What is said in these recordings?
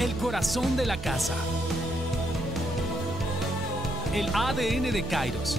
El corazón de la casa. El ADN de Kairos.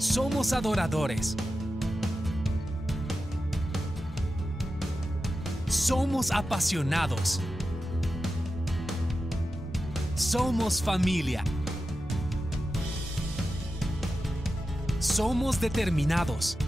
Somos adoradores. Somos apasionados. Somos familia. Somos determinados.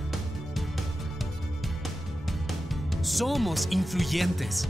Somos influyentes.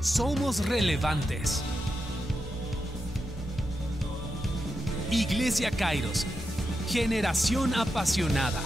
Somos relevantes. Iglesia Kairos, generación apasionada.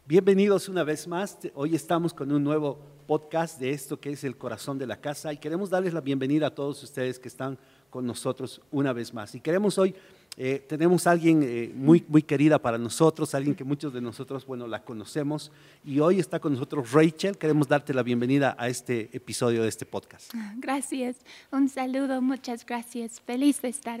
Bienvenidos una vez más. Hoy estamos con un nuevo podcast de esto que es el corazón de la casa y queremos darles la bienvenida a todos ustedes que están con nosotros una vez más. Y queremos hoy, eh, tenemos a alguien eh, muy, muy querida para nosotros, alguien que muchos de nosotros, bueno, la conocemos y hoy está con nosotros Rachel. Queremos darte la bienvenida a este episodio de este podcast. Gracias, un saludo, muchas gracias. Feliz de estar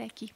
aquí.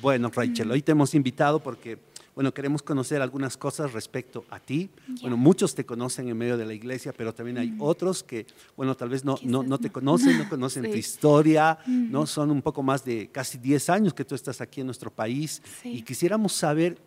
Bueno, Rachel, hoy te hemos invitado porque bueno, queremos conocer algunas cosas respecto a ti. Bueno, muchos te conocen en medio de la iglesia, pero también hay otros que, bueno, tal vez no, no, no, te conocen, no conocen tu historia, ¿no? Son un poco más de casi 10 años que tú estás aquí en nuestro país y quisiéramos saber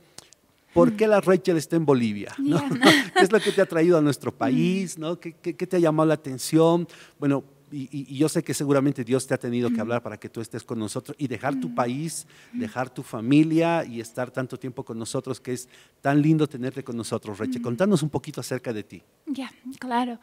¿Por qué la Rachel está en Bolivia? ¿Qué es lo que te ha traído a nuestro país? ¿no? ¿Qué, qué, qué te ha llamado la atención? Bueno, y, yo sé que seguramente Dios te ha tenido que hablar para que tú estés con nosotros y dejar tu país, dejar tu familia y estar tanto tiempo con nosotros, que es tan lindo tenerte con nosotros, Reche. Contanos un poquito acerca de ti. Ya, claro.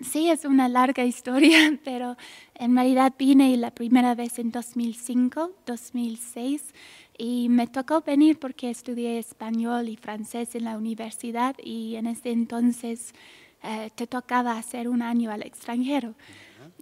sí, es una larga historia, pero en realidad vine la primera vez en 2005, 2006 y me tocó venir porque estudié español y francés en la universidad y en ese entonces eh, te tocaba hacer un año al extranjero.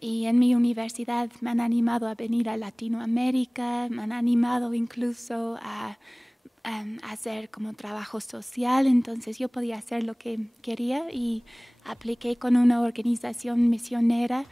Y en mi universidad me han animado a venir a Latinoamérica, me han animado incluso a, em, hacer como trabajo social, entonces yo podía hacer lo que quería y apliqué con una organización misionera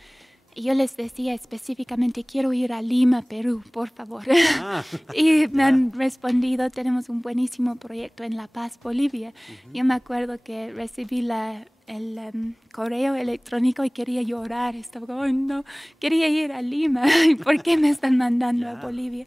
yo les decía específicamente, quiero ir a Lima, Perú, por favor. Ah. y me han respondido, tenemos un buenísimo proyecto en La Paz, Bolivia. Yo me acuerdo que recibí la, el em, correo electrónico y quería llorar. Estaba como, no, quería ir a Lima. ¿Por qué me están mandando a Bolivia?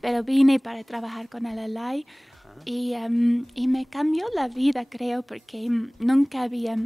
Pero vine para trabajar con Alalay y, em, y me cambió la vida, creo, porque nunca había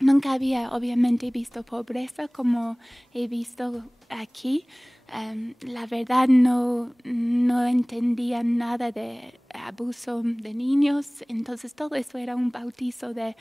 Nunca había obviamente visto pobreza como he visto aquí. Em, la verdad no, no entendía nada de abuso de niños, entonces todo eso era un bautizo de,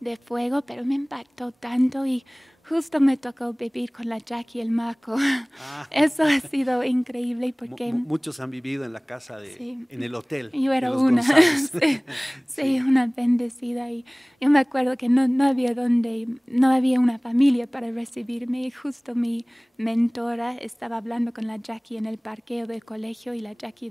de fuego, pero me impactó tanto y justo me tocó vivir con la Jackie y el Marco. Ah. Eso ha sido increíble porque... muchos han vivido en la casa, de, en el hotel. Yo era una, sí, una bendecida. Y yo me acuerdo que no, no, había donde, no había una familia para recibirme y justo mi mentora estaba hablando con la Jackie en el parqueo del colegio y la Jackie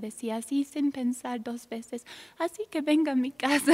decía así sin pensar dos veces, así que venga a mi casa.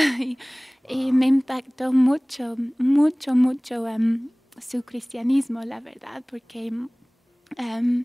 Y, me impactó mucho, mucho, mucho. Um, su cristianismo, la verdad, porque em,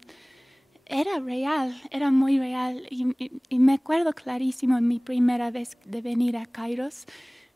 era real, era muy real. Y, me acuerdo clarísimo mi primera vez de venir a Kairos,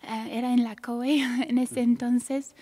eh, era en la COE en ese entonces,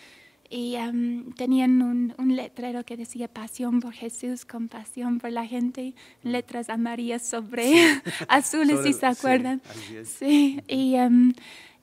y em, tenían un, letrero que decía pasión por Jesús, compasión por la gente, letras amarillas sobre azules, si se acuerdan. Sí, y, em,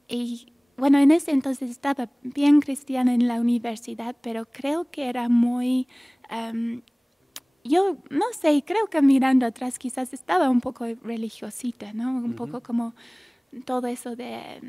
y bueno, en ese entonces estaba bien cristiana en la universidad, pero creo que era muy, em, yo no sé, creo que mirando atrás quizás estaba un poco religiosita, ¿no? Un poco como todo eso de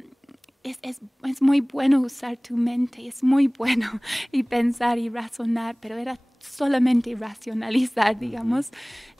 es, es, es, muy bueno usar tu mente, es muy bueno y pensar y razonar, pero era solamente racionalizar, digamos.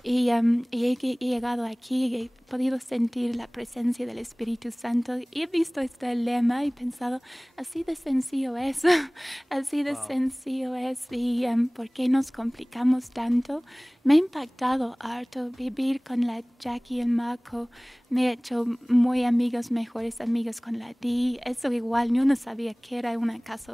Y, um, he, llegado aquí y he podido sentir la presencia del Espíritu Santo y he visto este lema y pensado, así de sencillo es, así de sencillo es y um, ¿por qué nos complicamos tanto? Me ha impactado harto vivir con la Jackie y el Marco, me he hecho muy amigos, mejores amigos con la Di, eso igual, yo no sabía que era una casa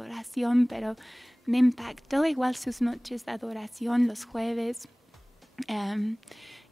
oración, pero me impactó igual sus noches de adoración los jueves. em,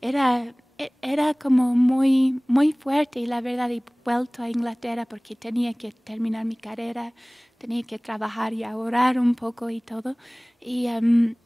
era, e, era como muy, muy fuerte y la verdad he vuelto a Inglaterra porque tenía que terminar mi carrera, tenía que trabajar y ahorrar un poco y todo. Y, em,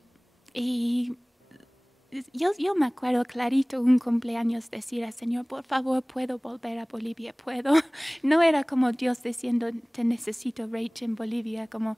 y yo, yo, me acuerdo clarito un cumpleaños decir al Señor, por favor, puedo volver a Bolivia, puedo. No era como Dios diciendo, te necesito, Rachel, en Bolivia, como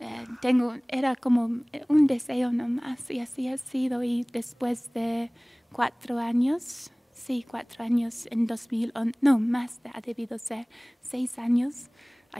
eh, tengo, era como un deseo nomás y así ha sido. Y después de cuatro años, sí, cuatro años en 2011, no, más ha debido ser seis años,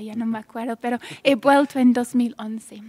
ya no me acuerdo, pero he vuelto en 2011.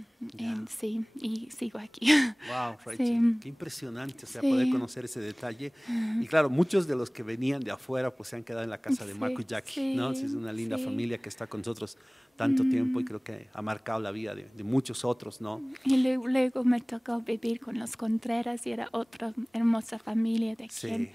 sí, y sigo aquí. Wow, Rachel, qué impresionante, o sea, poder conocer ese detalle. Y claro, muchos de los que venían de afuera, pues se han quedado en la casa de Marco y Jackie, ¿no? Es una linda familia que está con nosotros tanto tiempo y creo que ha marcado la vida de, muchos otros, ¿no? Y luego, me tocó vivir con los Contreras y era otra hermosa familia de quien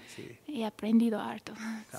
he aprendido harto.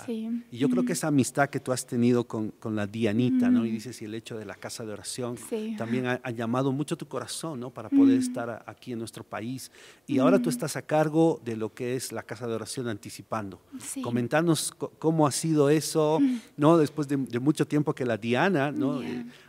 Sí. Y yo creo que esa amistad que tú has tenido con, con la Dianita, ¿no? Y dices, y el hecho de la casa de oración, también ha, llamado mucho tu corazón, ¿no? Para poder estar aquí en nuestro país. Y ahora tú estás a cargo de lo que es la casa de oración anticipando. Comentarnos cómo ha sido eso, ¿no? Después de, de, mucho tiempo que la Diana, ¿no?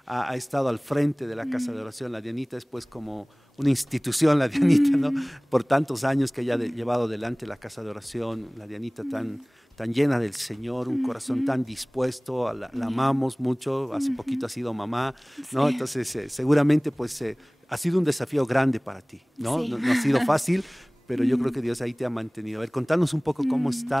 Ha, estado al frente de la Casa de Oración. La Dianita es pues como una institución, la Dianita, ¿no? Por tantos años que ella ha llevado adelante la Casa de Oración, la Dianita tan, tan llena del Señor, un corazón tan dispuesto, la, amamos mucho, hace poquito ha sido mamá, ¿no? Entonces, eh, seguramente pues eh, ha sido un desafío grande para ti, ¿no? No, ha sido fácil, pero yo creo que Dios ahí te ha mantenido. A ver, contanos un poco cómo está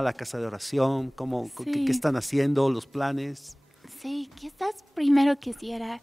la casa de oración, cómo, qué, están haciendo, los planes. Sí, quizás primero quisiera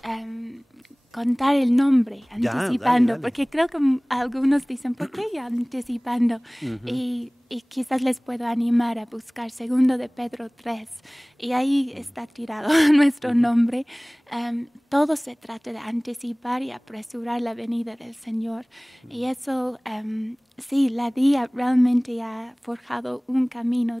em, contar el nombre, anticipando, porque creo que algunos dicen, ¿por qué ya anticipando? y, quizás les puedo animar a buscar segundo de Pedro 3, y ahí está tirado nuestro nombre. Em, todo se trata de anticipar y apresurar la venida del Señor. Y eso, um, sí, la día realmente ha forjado un camino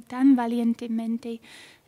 tan valientemente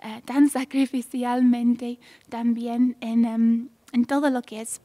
eh, tan sacrificialmente también en, em, en, todo lo que es,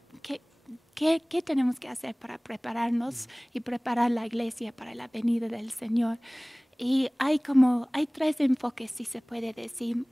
¿qué, qué, tenemos que hacer para prepararnos y preparar la iglesia para la venida del Señor? Y hay como, hay tres enfoques, si se puede decir.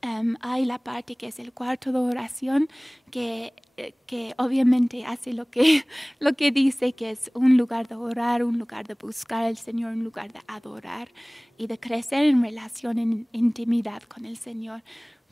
Em, hay la parte que es el cuarto de oración, que, eh, que obviamente hace lo que, lo que dice, que es un lugar de orar, un lugar de buscar al Señor, un lugar de adorar y de crecer en relación, en intimidad con el Señor.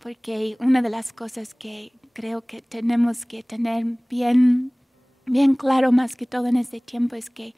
Porque una de las cosas que creo que tenemos que tener bien, bien claro más que todo en este tiempo es que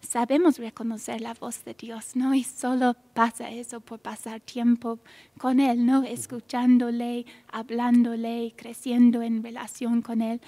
sabemos reconocer la voz de Dios, ¿no? Y solo pasa eso por pasar tiempo con Él, ¿no? Escuchándole, hablándole, creciendo en relación con Él.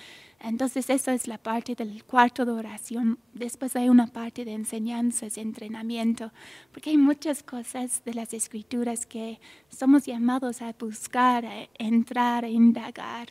Entonces, eso es la parte del cuarto de oración. Después hay una parte de enseñanzas, entrenamiento, porque hay muchas cosas de las escrituras que somos llamados a buscar, a entrar, a indagar.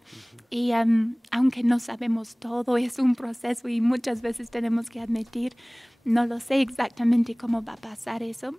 Y um, aunque no sabemos todo, es un proceso y muchas veces tenemos que admitir, no lo sé exactamente cómo va a pasar eso,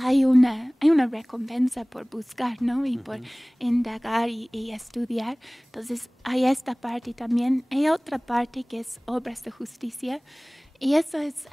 hay una, hay una recompensa por buscar, ¿no? Y por indagar y, estudiar. Entonces, hay esta parte también. Hay otra parte que es obras de justicia. Y eso es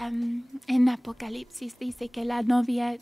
en Apocalipsis, dice que la novia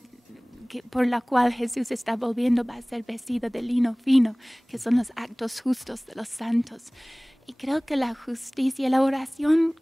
por la cual Jesús está volviendo va a ser vestida de lino fino, que son los actos justos de los santos. Y creo que la justicia, la oración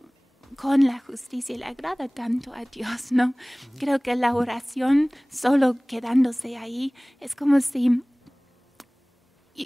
con la justicia le agrada tanto a Dios, ¿no? Creo que la oración solo quedándose ahí es como si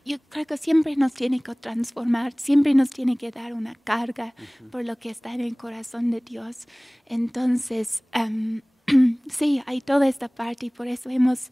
yo creo que siempre nos tiene que transformar, siempre nos tiene que dar una carga por lo que está en el corazón de Dios. Entonces, em, sí, hay toda esta parte y por eso hemos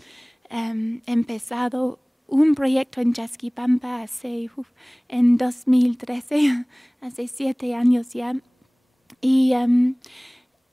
em, empezado un proyecto en Chasquipampa hace, en 2013, hace siete años ya, y, um,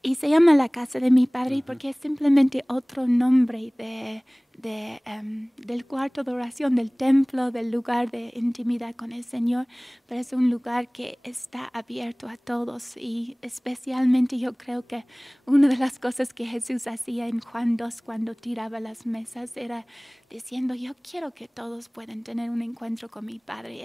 y se llama la casa de mi padre porque es simplemente otro nombre de, em, del cuarto de oración, del templo, del lugar de intimidad con el Señor, pero es un lugar que está abierto a todos y especialmente yo creo que una de las cosas que Jesús hacía en Juan 2 cuando tiraba las mesas era diciendo, yo quiero que todos puedan tener un encuentro con mi Padre.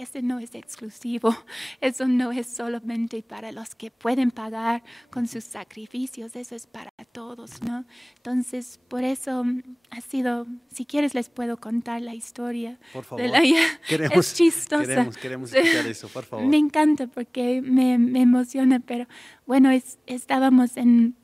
Ese no es exclusivo, eso no es solamente para los que pueden pagar con sus sacrificios, eso es para todos, ¿no? Entonces, por eso mm, ha sido, si quieres les puedo contar la historia. Por favor. De la, queremos, es chistosa. Queremos, queremos escuchar eso, por favor. Me encanta porque me, me emociona, pero bueno, es, estábamos en,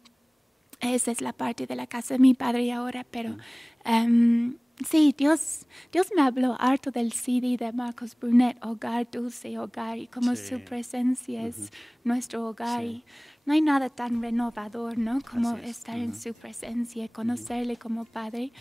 esa es la parte de la casa de mi padre ahora, pero... Um, Sí, Dios, Dios me habló harto del CD de Marcos Brunet, Hogar Dulce, Hogar, y como su presencia es nuestro hogar. Y no hay nada tan renovador, ¿no? Como estar en su presencia, conocerle como Padre.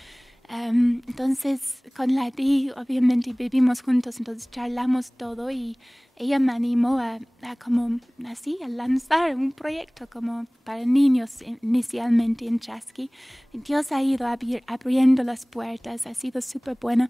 Em, entonces, con la Di, obviamente vivimos juntos, entonces charlamos todo y ella me animó a, como así, a lanzar un proyecto como para niños inicialmente en Chasqui. Dios ha ido abriendo las puertas, ha sido súper bueno.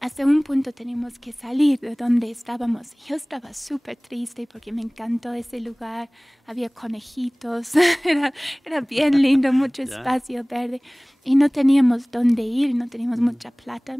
Hasta un punto teníamos que salir de donde estábamos. Yo estaba súper triste porque me encantó ese lugar. Había conejitos, era, era bien lindo, mucho espacio verde. Y no teníamos dónde ir, no teníamos mucha plata.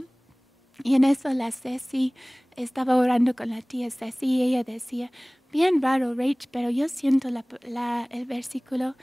Y en eso la Ceci estaba orando con la tía Ceci y ella decía, bien raro, Rach, pero yo siento la, el versículo,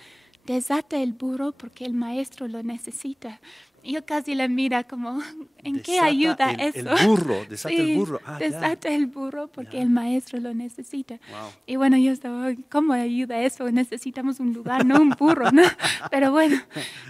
desata el burro porque el maestro lo necesita. Yo casi la mira como, ¿en qué ayuda eso? El burro, desata el burro. Ah, desata el burro porque el maestro lo necesita. Y bueno, yo estaba, ¿cómo ayuda eso? Necesitamos un lugar, no un burro, ¿no? Pero bueno,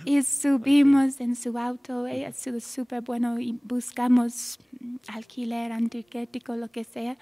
y subimos en su auto, ella sido súper bueno y buscamos alquiler antiguético, lo que sea.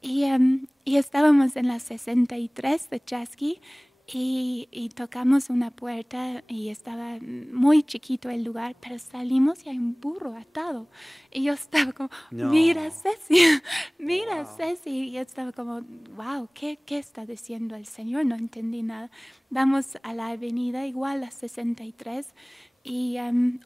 Y, em, y estábamos en la 63 de Chasqui y, tocamos una puerta y estaba muy chiquito el lugar, pero salimos y hay un burro atado. Y yo estaba como, mira Ceci, mira Ceci. Y yo estaba como, wow, ¿qué, ¿qué está diciendo el Señor? No entendí nada. Vamos a la avenida, igual a 63, y um,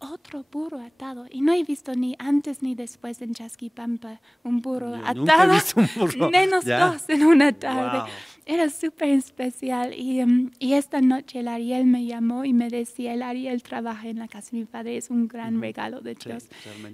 otro burro atado. Y no he visto ni antes ni después en Chasquipampa un burro atado, menos dos en una tarde. Era súper especial. Y, um, y, esta noche el Ariel me llamó y me decía, el Ariel trabaja en la casa de mi padre, es un gran regalo de Dios.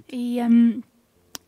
y, um,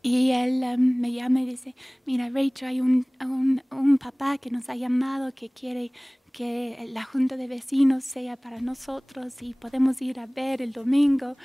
y él me llama y dice, mira Rachel, hay un, un, un papá que nos ha llamado que quiere que la junta de vecinos sea para nosotros y podemos ir a ver el domingo.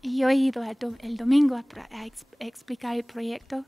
Y yo he ido el domingo a, explicar el proyecto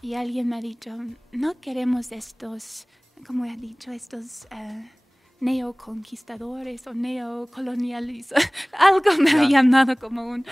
y alguien me ha dicho, no queremos estos, como he dicho, estos... Uh, neoconquistadores o neocoloniales. algo me ha llamado como un,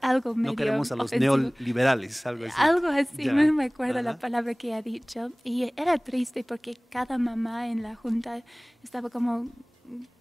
algo medio. No queremos a los neoliberales, algo así. Algo así, no me acuerdo la palabra que ha dicho. Y era triste porque cada mamá en la junta estaba como,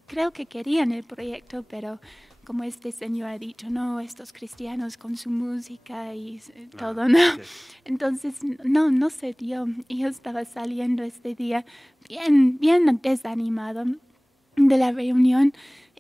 creo que querían el proyecto, pero como este señor ha dicho, no, estos cristianos con su música y eh, ah, todo, ¿no? Entonces, no, no se dio. Y yo estaba saliendo este día bien, bien desanimado de la reunión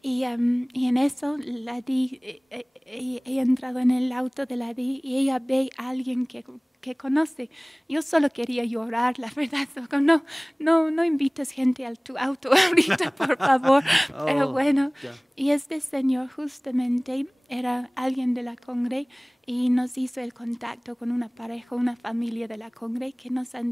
y, y en eso la di, eh, eh, he entrado en el auto de la di y ella ve a alguien que que conoce. Yo solo quería llorar, la verdad. No, no, no invites gente a tu auto ahorita, por favor. Pero oh, bueno, y este señor justamente era alguien de la Congre y nos hizo el contacto con una pareja, una familia de la Congre que nos han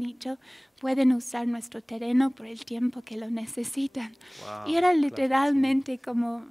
dicho pueden usar nuestro terreno por el tiempo que lo necesitan. y era literalmente como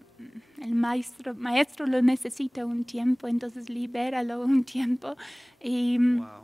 el maestro, maestro lo necesita un tiempo, entonces libéralo un tiempo y,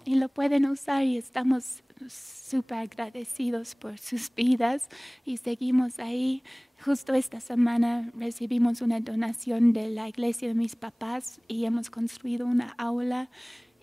y lo pueden usar y estamos súper agradecidos por sus vidas y seguimos ahí. Justo esta semana recibimos una donación de la iglesia de mis papás y hemos construido una aula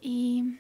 y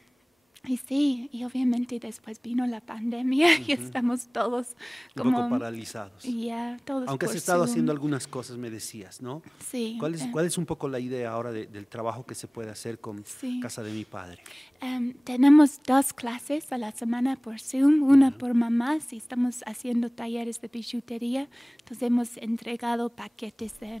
y sí, y obviamente después vino la pandemia y estamos todos como... Un poco paralizados. Ya, todos Aunque has estado haciendo algunas cosas, me decías, ¿no? Sí. ¿Cuál es, eh. cuál es un poco la idea ahora del trabajo que se puede hacer con Casa de mi Padre? Em, tenemos dos clases a la semana por Zoom, una por mamás y estamos haciendo talleres de bijutería. Entonces hemos entregado paquetes de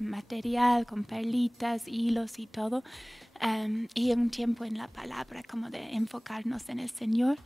material con perlitas, hilos y todo. Um, y un tiempo en la palabra, como de enfocarnos en el Señor.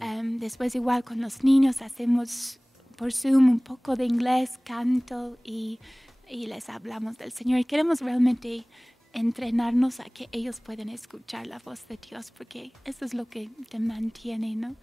Um, después igual con los niños hacemos por Zoom un poco de inglés, canto y, y les hablamos del Señor. Y queremos realmente entrenarnos a que ellos puedan escuchar la voz de Dios, porque eso es lo que te mantiene, ¿no? Mm.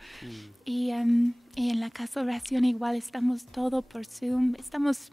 Y, um, y, en la casa oración igual estamos todo por Zoom, estamos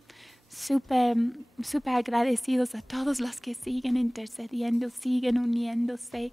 súper super agradecidos a todos los que siguen intercediendo, siguen uniéndose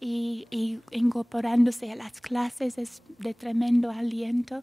y, y, incorporándose a las clases es de tremendo aliento,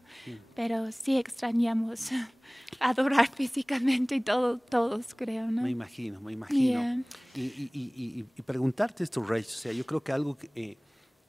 pero sí extrañamos adorar físicamente y todo, todos creo, ¿no? Me imagino, me imagino. Y, y, y, preguntarte esto, Rach, o sea, yo creo que algo que... Eh,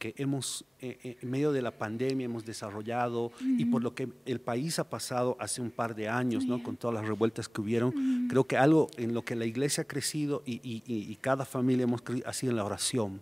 que hemos, eh, eh, en medio de la pandemia, hemos desarrollado y por lo que el país ha pasado hace un par de años, ¿no? con todas las revueltas que hubieron, creo que algo en lo que la iglesia ha crecido y, y, y cada familia hemos crecido ha sido en la oración.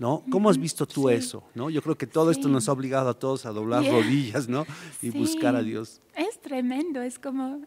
¿no? ¿Cómo has visto tú eso? ¿no? Yo creo que todo esto nos ha obligado a todos a doblar rodillas ¿no? y buscar a Dios. Es tremendo, es como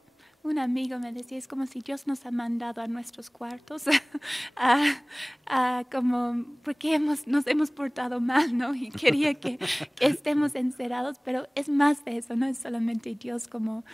un amigo me decía, es como si Dios nos ha mandado a nuestros cuartos, a, como, porque hemos, nos hemos portado mal, ¿no? Y quería que, estemos encerrados, pero es más de eso, no es solamente Dios como,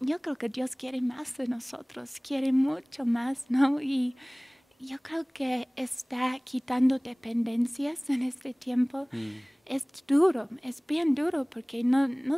yo creo que Dios quiere más de nosotros, quiere mucho más, ¿no? Y yo creo que está quitando dependencias en este tiempo. Mm. Es duro, es bien duro porque no, no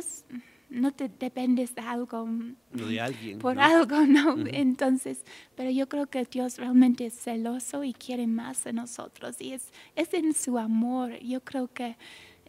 no te dependes de algo de alguien, por algo, ¿no? Entonces, pero yo creo que Dios realmente es celoso y quiere más de nosotros y es, es en su amor. Yo creo que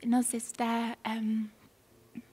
nos está, em,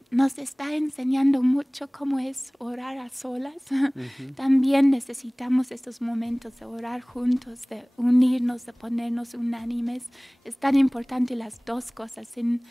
nos está enseñando mucho cómo es orar a solas. También necesitamos estos momentos de orar juntos, de unirnos, de ponernos unánimes. Es tan importante las dos cosas. Sin,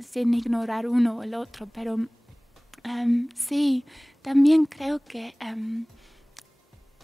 sin ignorar uno o el otro, pero um, sí, también creo que um,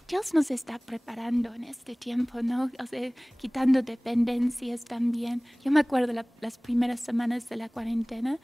Dios nos está preparando en este tiempo, ¿no? O sea, quitando dependencias también. Yo me acuerdo las primeras semanas de la cuarentena,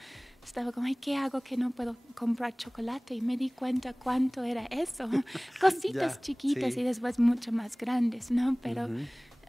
estaba como, ¿qué hago que no puedo comprar chocolate? Y me di cuenta cuánto era eso. Cositas chiquitas y después mucho más grandes, ¿no? Pero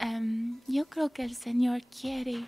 um, yo creo que el Señor quiere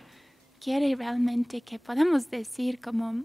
quiere realmente que podamos decir como,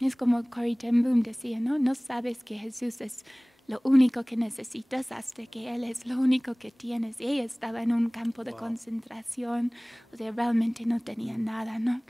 es como Corey ten Boom decía, ¿no? No sabes que Jesús es lo único que necesitas hasta que Él es lo único que tienes. Y ella estaba en un campo de concentración, o sea, realmente no tenía mm. nada, ¿no?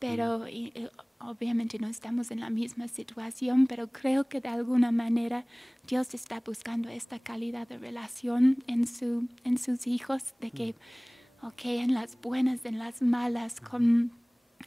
Pero mm. obviamente no estamos en la misma situación, pero creo que de alguna manera Dios está buscando esta calidad de relación en, su, en sus hijos, de que... Mm ok, en las buenas, en las malas, con,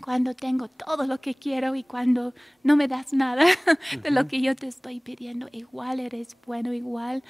cuando tengo todo lo que quiero y cuando no me das nada de lo que yo te estoy pidiendo, igual eres bueno, igual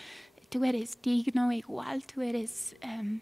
tú eres digno, igual tú eres, em,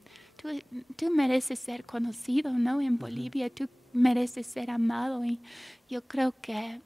tú, mereces ser conocido, ¿no? En Bolivia tú mereces ser amado y yo creo que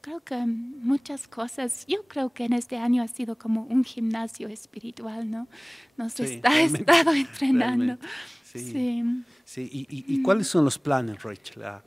creo que muchas cosas, yo creo que en este año ha sido como un gimnasio espiritual, ¿no? Nos está estado entrenando. Sí. sí. ¿Y, cuáles son los planes, Rachel, ah,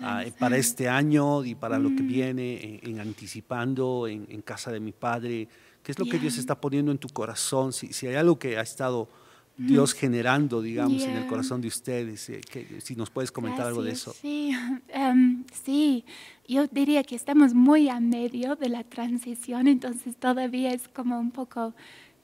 ah, para este año y para lo que mm. viene, en, anticipando, en, casa de mi padre? ¿Qué es lo que Dios está poniendo en tu corazón? Si, si hay algo que ha estado Dios generando, digamos, en el corazón de ustedes. Eh, si nos puedes comentar algo de eso. Sí, em, sí, yo diría que estamos muy a medio de la transición, entonces todavía es como un poco,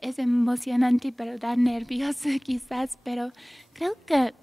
es emocionante, pero da nervios quizás, pero creo que,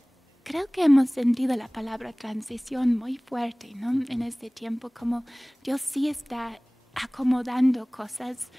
creo que hemos sentido la palabra transición muy fuerte, ¿no? En este tiempo, como Dios sí está acomodando cosas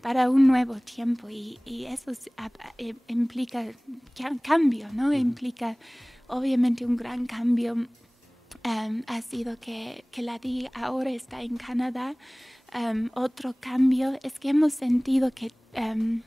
para un nuevo tiempo y, eso eh, implica cambio, ¿no? Implica obviamente un gran cambio. Um, ha sido que, que, la DI ahora está en Canadá. Um, otro cambio es que hemos sentido que um,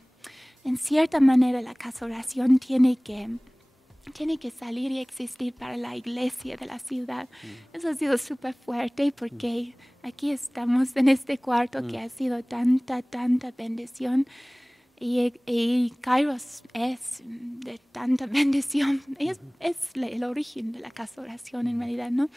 en cierta manera la casa oración tiene que tiene que salir y existir para la iglesia de la ciudad. Mm. Eso ha sido súper fuerte porque mm. aquí estamos en este cuarto que mm. ha sido tanta, tanta bendición. Y, y Kairos es de tanta bendición. Es, es el origen de la casa oración en realidad, ¿no?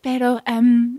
Pero um,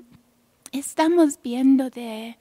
estamos viendo de,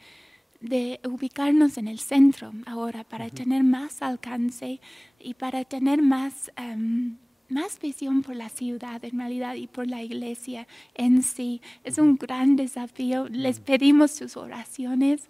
de, ubicarnos en el centro ahora para tener más alcance y para tener más... Um, más visión por la ciudad en realidad y por la iglesia en sí. Es un gran desafío. Les pedimos sus oraciones.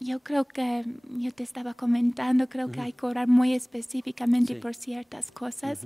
yo creo que, yo te estaba comentando, creo que hay que orar muy específicamente por ciertas cosas,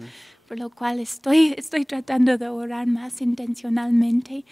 por lo cual estoy, estoy tratando de orar más intencionalmente.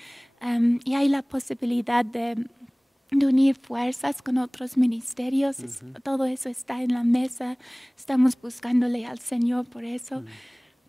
y hay la posibilidad de de unir fuerzas con otros ministerios. Todo eso está en la mesa. Estamos buscándole al Señor por eso.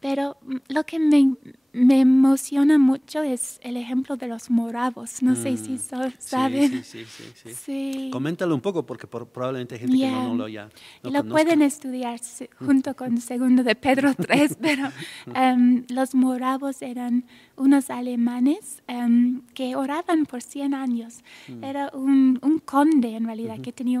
Pero mm, lo que me, me emociona mucho es el ejemplo de los moravos. No sé si mm. saben. Sí, sí, sí, sí, Coméntalo un poco porque probablemente hay gente que no, lo ya Lo pueden estudiar junto con segundo de Pedro 3, pero em, los moravos eran unos alemanes em, que oraban por 100 años. Mm. Era un, un, conde en realidad que tenía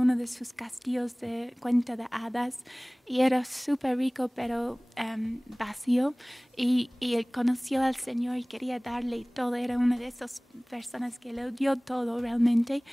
uno de sus castillos de cuenta de hadas y era súper rico pero em, vacío y, y él conoció al Señor y quería darle todo. Era una de esas personas que le dio todo realmente.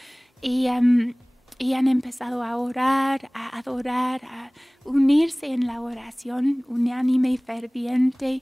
Y, um, y han empezado a orar, a adorar, a unirse en la oración unánime y ferviente.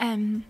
Um,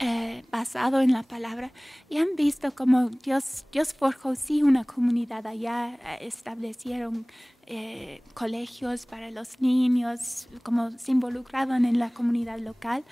eh, basado en la palabra y han visto como Dios, Dios forjó sí una comunidad allá, eh, establecieron eh, colegios para los niños, como se involucraban en la comunidad local.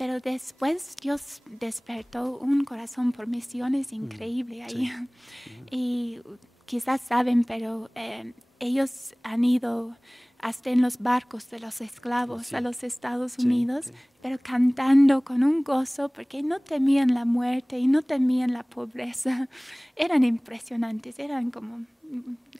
Pero después Dios despertó un corazón por misiones increíble ahí. Y quizás saben, pero eh, ellos han ido hasta en los barcos de los esclavos a los Estados Unidos, pero cantando con un gozo porque no temían la muerte y no temían la pobreza. Eran impresionantes, eran como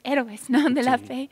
héroes ¿no? de la fe.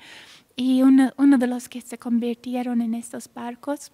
Y uno, uno, de los que se convirtieron en estos barcos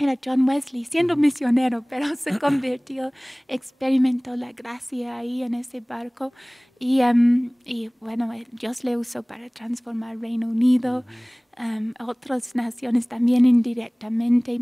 era John Wesley, siendo misionero, pero se convirtió, experimentó la gracia ahí en ese barco. Y, um, y bueno, eh, Dios le usó para transformar Reino Unido, um, otras naciones también indirectamente.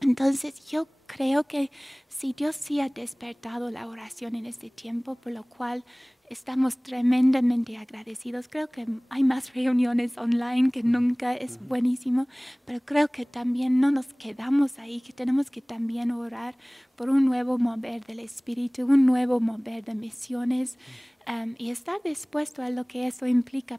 Entonces yo creo que si Dios sí ha despertado la oración en este tiempo, por lo cual estamos tremendamente agradecidos. Creo que hay más reuniones online que nunca, es buenísimo, pero creo que también no nos quedamos ahí, que tenemos que también orar por un nuevo mover del Espíritu, un nuevo mover de misiones. Um, y estar dispuesto a lo que eso implica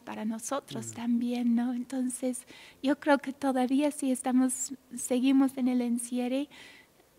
para nosotros también, ¿no? Entonces, yo creo que todavía si estamos, seguimos en el encierre,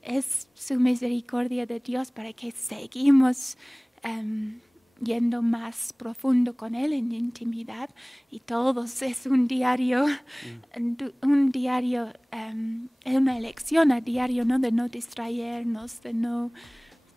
es su misericordia de Dios para que seguimos um, yendo más profundo con Él en intimidad y todos es un diario, mm. un diario, um, es una elección a diario, ¿no? De no distraernos, de no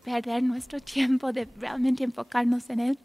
perder nuestro tiempo, de realmente enfocarnos en Él.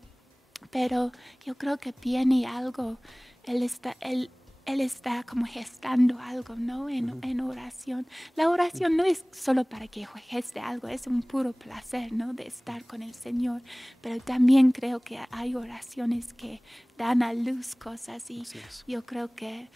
Pero yo creo que viene algo, Él está, Él, él está como gestando algo, ¿no? En, en, oración. La oración no es solo para que geste algo, es un puro placer, ¿no? De estar con el Señor. Pero también creo que hay oraciones que dan a luz cosas y yo creo que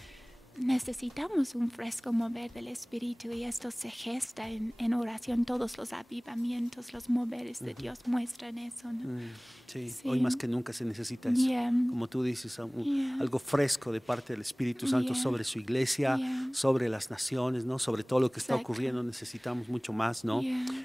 necesitamos un fresco mover del Espíritu y esto se gesta en, en oración. Todos los avivamientos, los moveres de Dios muestran eso. ¿no? Mm, sí. hoy más que nunca se necesita eso. Como tú dices, algo fresco de parte del Espíritu Santo sobre su iglesia, sobre las naciones, ¿no? sobre todo lo que está ocurriendo. Necesitamos mucho más. ¿no?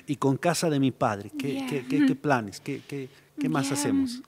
Y con casa de mi padre, ¿qué, qué, qué, planes? ¿Qué, qué, qué más hacemos?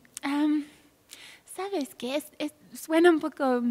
Sabes que es, suena un poco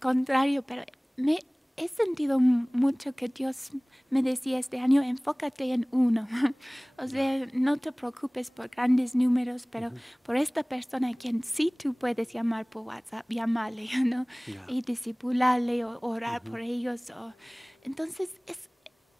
contrario, pero me he sentido mucho que Dios me decía este año, enfócate en uno. o sea, no te preocupes por grandes números, pero por esta persona a quien sí tú puedes llamar por WhatsApp, llamarle, ¿no? Y discipularle o orar por ellos. O... Entonces, es,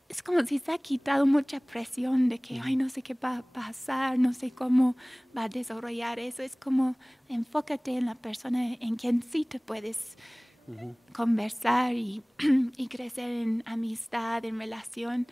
es como si se ha quitado mucha presión de que, ay, no sé qué va a pasar, no sé cómo va a desarrollar eso. Es como, enfócate en la persona en quien sí te puedes conversar y, y, crecer en amistad, en relación.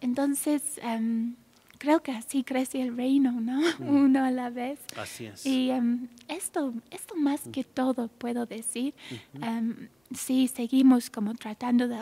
Entonces, em, creo que así crece el reino, ¿no? Uno a la vez. Así es. Y em, esto, esto más que todo puedo decir, em, si seguimos como tratando de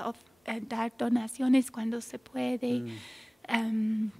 eh, dar donaciones cuando se puede, mm.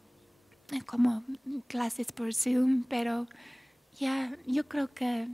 como clases por Zoom, pero ya yo creo que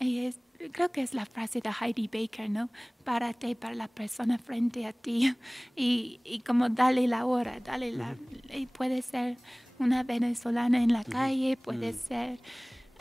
es, creo que es la frase de Heidi Baker, ¿no? Párate para la persona frente a ti. Y, y como dale la hora, dale la... Y puede ser una venezolana en la calle, puede ser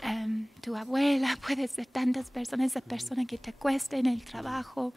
em, tu abuela, puede ser tantas personas, esa persona que te cuesta en el trabajo.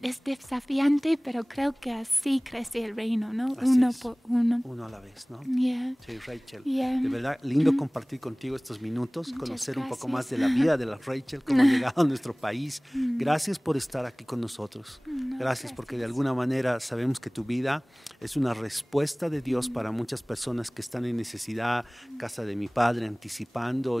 Es desafiante, pero creo que así crece el reino, ¿no? Así uno es. por uno. Uno a la vez, ¿no? Yeah. Sí, Rachel. Yeah. De verdad, lindo compartir contigo estos minutos, Muchas conocer un poco más de la vida de la Rachel, cómo ha llegado a nuestro país. Gracias por estar aquí con nosotros. No, Gracias porque de alguna manera sabemos que tu vida es una respuesta de Dios para muchas personas que están en necesidad, casa de mi padre, anticipando,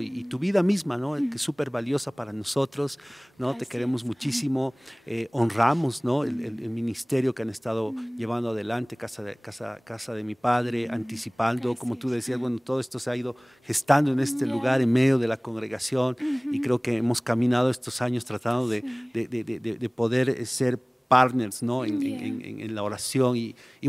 y, y tu vida misma, ¿no? Que es súper valiosa para nosotros, ¿no? Te queremos muchísimo, eh, honramos, ¿no? El, el- el ministerio que han estado llevando adelante, casa de, casa, casa de mi padre, anticipando, como tú decías, bueno, todo esto se ha ido gestando en este lugar, en medio de la congregación, y creo que hemos caminado estos años tratando de, de- de- de- de- de poder ser partners ¿no? en, Yeah. en- en- en la oración y, y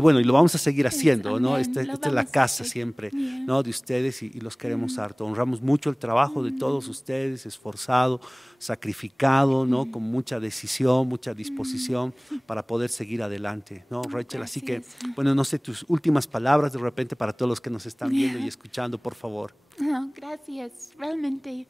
bueno, y lo vamos a seguir haciendo, ¿no? amén, Esta, es la casa siempre Yeah. ¿no? de ustedes y, y los queremos harto. Honramos mucho el trabajo de todos ustedes, esforzado, sacrificado, ¿no? Con mucha decisión, mucha disposición para poder seguir adelante, ¿no, Rachel? Así que, bueno, no sé, tus últimas palabras de repente para todos los que nos están viendo y escuchando, por favor. No, gracias. Realmente,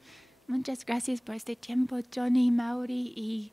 muchas gracias por este tiempo, Johnny, Mauri. Y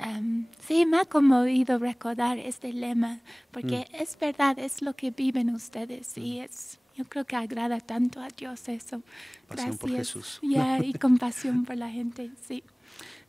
em, sí, me ha conmovido recordar este lema, porque Mm. es verdad, es lo que viven ustedes. Y es, yo creo que agrada tanto a Dios eso. Pasión por Gracias. Jesús. Ya, y compasión por la gente, sí.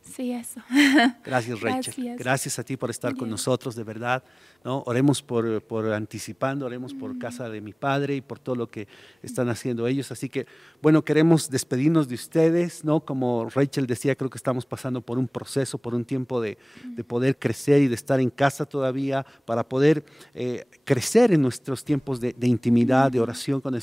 Sí, eso. Gracias, Rachel. Gracias. Gracias a ti por estar con nosotros, de verdad. ¿no? Oremos por, por anticipando, oremos Mm. por casa de mi padre y por todo lo que están haciendo ellos. Así que, bueno, queremos despedirnos de ustedes, ¿no? Como Rachel decía, creo que estamos pasando por un proceso, por un tiempo de, de poder crecer y de estar en casa todavía, para poder eh, crecer en nuestros tiempos de, de intimidad, de oración con el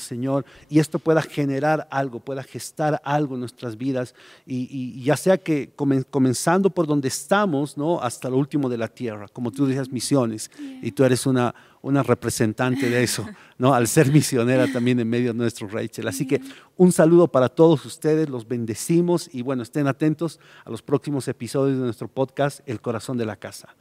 Señor, y esto pueda generar algo, pueda gestar algo en nuestras vidas, y, y ya sea que comen- comenzando por donde estamos, ¿no? Hasta lo último de la tierra, como tú decías, misiones, y tú eres una, una representante de eso, ¿no? Al ser misionera también en medio nuestro, Rachel. Así que un saludo para todos ustedes, los bendecimos, y bueno, estén atentos a los próximos episodios de nuestro podcast, El Corazón de la Casa.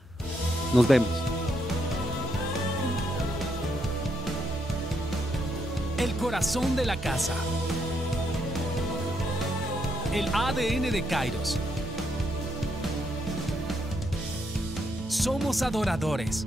Nos vemos. El corazón de la casa. El ADN de Kairos. Somos adoradores.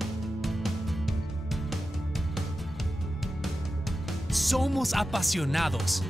Somos apasionados.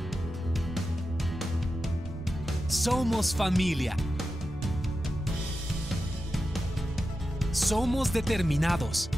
Somos familia. Somos determinados.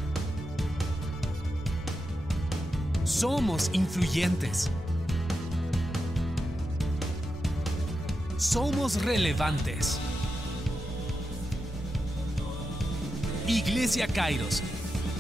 Somos influyentes. Somos relevantes. Iglesia Kairos,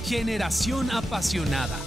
generación apasionada.